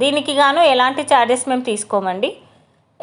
దీనికి గాను ఎలాంటి ఛార్జెస్ మేము తీసుకోమండి.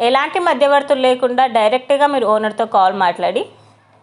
ఎలాంటి మధ్యవర్తులు లేకుండా డైరెక్ట్గా మీరు ఓనర్తో కాల్ మాట్లాడి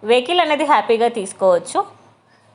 వెహికల్ అనేది హ్యాపీగా తీసుకోవచ్చు.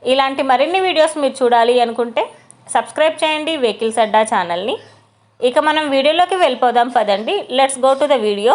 ఇలాంటి మరిన్ని వీడియోస్ మీరు చూడాలి అనుకుంటే సబ్స్క్రైబ్ చేయండి వెహికల్స్ అడ్డా ఛానల్ని ఇక మనం వీడియోలోకి వెళ్ళిపోదాం పదండి. Let's go to the video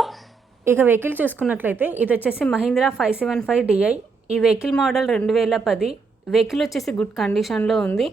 ఇక వెహికల్ చూసుకున్నట్లయితే ఇది వచ్చేసి Mahindra five seven five DI ఈ వెహికల్ మోడల్ రెండు వేల పది. వెహికల్ వచ్చేసి గుడ్ కండిషన్లో ఉంది.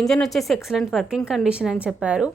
ఇంజన్ వచ్చేసి ఎక్సలెంట్ వర్కింగ్ కండిషన్ అని చెప్పారు.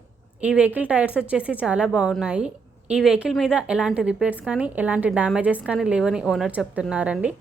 ఈ వెహికల్ టైర్స్ వచ్చేసి చాలా బాగున్నాయి. ఈ వెహికల్ మీద ఎలాంటి రిపేర్స్ కానీ ఎలాంటి డ్యామేజెస్ కానీ లేవని ఓనర్ చెప్తున్నారండి.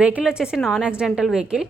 వెహికల్ వచ్చేసి నాన్ యాక్సిడెంటల్ వెహికల్.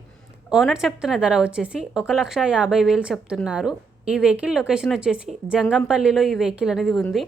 ఓనర్ చెప్తున్న ధర వచ్చేసి ఒక లక్ష యాభై వేలు చెప్తున్నారు. ఈ వెహికల్ లొకేషన్ వచ్చేసి జంగంపల్లిలో ఈ వెహికల్ అనేది ఉంది.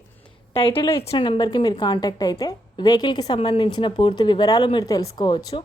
టైటిల్లో ఇచ్చిన నెంబర్కి మీరు కాంటాక్ట్ అయితే వెహికల్కి సంబంధించిన పూర్తి వివరాలు మీరు తెలుసుకోవచ్చు.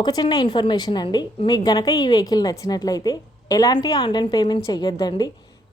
ఒక చిన్న ఇన్ఫర్మేషన్ అండి మీకు గనక ఈ వెహికల్ నచ్చినట్లయితే ఎలాంటి ఆన్లైన్ పేమెంట్ చేయొద్దండి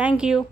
Thank you.